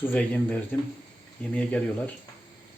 Su ve yem verdim. Yemeğe geliyorlar.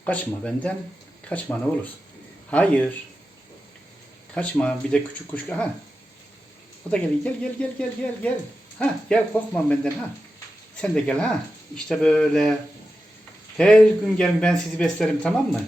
Kaçma benden. Kaçma ne olur. Hayır. Kaçma. Bir de küçük kuş. Ha. O da geliyor. Gel gel gel gel gel gel. Ha gel korkma benden ha. Sen de gel ha. İşte böyle. Her gün gelin ben sizi beslerim tamam mı?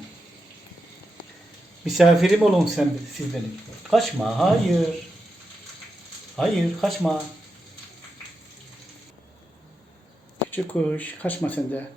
Misafirim olun sen siz benim. Kaçma. Hayır. Hayır kaçma. Küçük kuş kaçma sen de.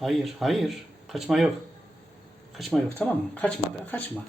Hayır, hayır. Kaçma yok. Kaçma yok tamam mı? Kaçma be, kaçma.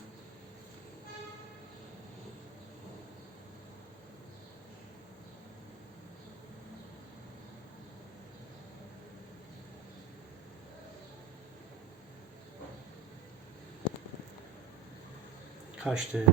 Kaçtı.